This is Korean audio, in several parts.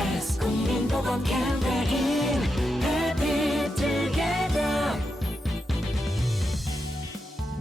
TBS 국민보건 캠페인 Happy Together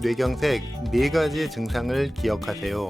뇌경색 네 가지 증상을 기억하세요.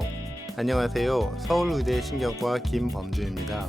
안녕하세요. 서울의대 신경과 김범준입니다.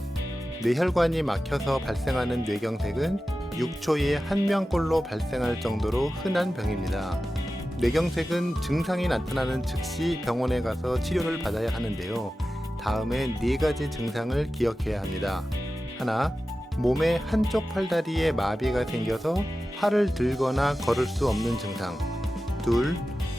뇌혈관이 막혀서 발생하는 뇌경색은 6초에 한 명꼴로 발생할 정도로 흔한 병입니다. 뇌경색은 증상이 나타나는 즉시 병원에 가서 치료를 받아야 하는데요. 다음에 네 가지 증상을 기억해야 합니다. 하나, 몸의 한쪽 팔다리에 마비가 생겨서 팔을 들거나 걸을 수 없는 증상. 둘,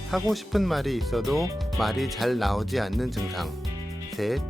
하고 싶은 말이 있어도 말이 잘 나오지 않는 증상. 셋,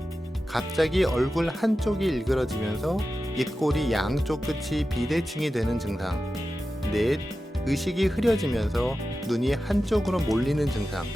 갑자기 얼굴 한쪽이 일그러지면서 입꼬리 양쪽 끝이 비대칭이 되는 증상. 넷, 의식이 흐려지면서 눈이 한쪽으로 몰리는 증상.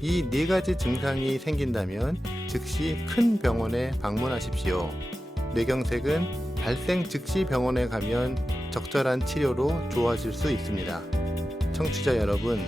이 네 가지 증상이 생긴다면 즉시 큰 병원에 방문하십시오. 뇌경색은 발생 즉시 병원에 가면 적절한 치료로 좋아질 수 있습니다. 청취자 여러분,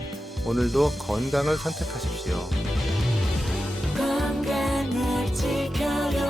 오늘도 건강을 선택하십시오. 건강을 지켜요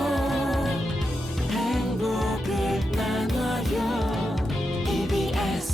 행복을 나눠요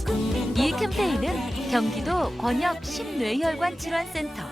국민보건 이 캠페인은 경기도 권역 신뇌혈관 질환센터,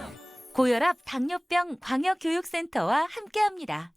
고혈압 당뇨병 광역교육센터와 함께합니다.